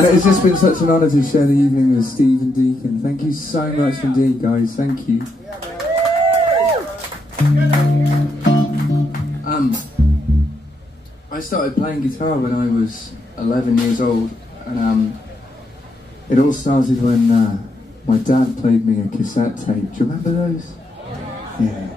And it's just been such an honour to share the evening with Steve and Deacon. Thank you so much indeed, guys. Thank you. Um, I started playing guitar when I was 11 years old, and um, it all started when uh, my dad played me a cassette tape. Do you remember those? Yeah.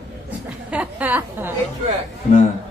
and, uh,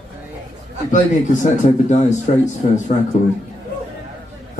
he played me a cassette tape of Dire Straits' first record,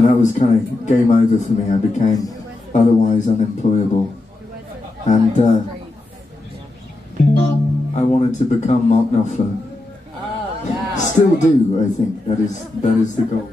and that was kind of game over for me. I became otherwise unemployable, and uh, I wanted to become Mark Knopfler. Still do, I think. That is that is the goal.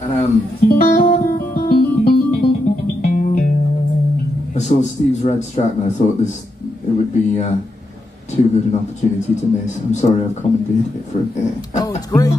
And um, I saw Steve's red strap, and I thought this it would be uh, too good an opportunity to miss. I'm sorry I've commandeered it for a bit. Oh, it's great.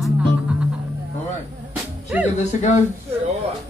Should we give this a go?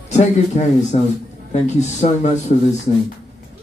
Take good care of yourself. Thank you so much for listening.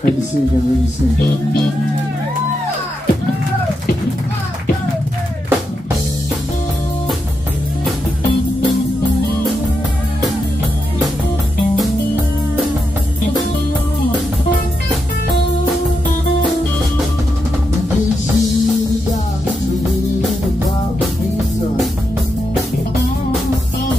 Hope to see you again really soon.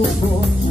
Listen,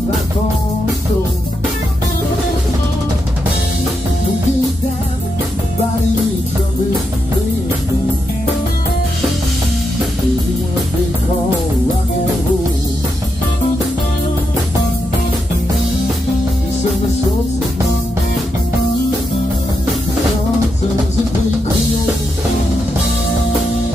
back on soul. Don't down.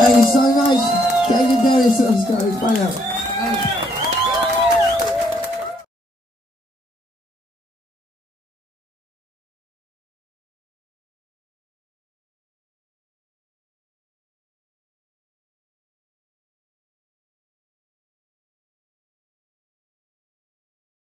Thank you so much. Thank you, very much. sorry. Bye now.